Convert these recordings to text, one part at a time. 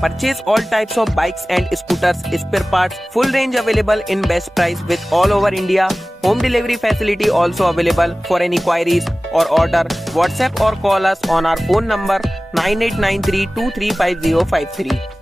Purchase all types of bikes and scooters, spare parts, full range available in best price with all over India. Home delivery facility also available for any queries or order. WhatsApp or call us on our phone number 9893235053.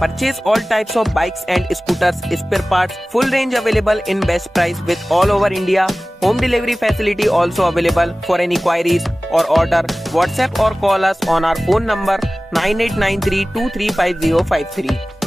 Purchase all types of bikes and scooters, spare parts, full range available in best price with all over India. Home delivery facility also available for any queries or order. WhatsApp or call us on our phone number 9893235053.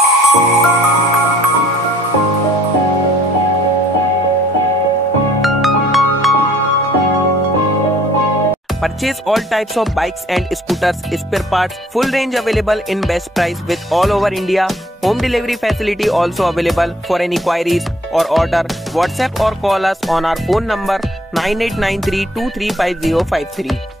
Purchase all types of bikes and scooters, spare parts, full range available in best price with all over India. Home delivery facility also available for any queries or order. WhatsApp or call us on our phone number 9893235053.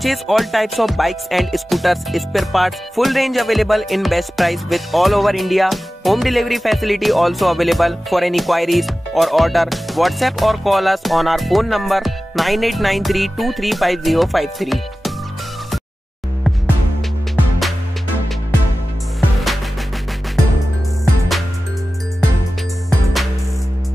Purchase all types of bikes and scooters, spare parts, full range available in best price with all over India. Home delivery facility also available for any queries or order. WhatsApp or call us on our phone number 9893 235053.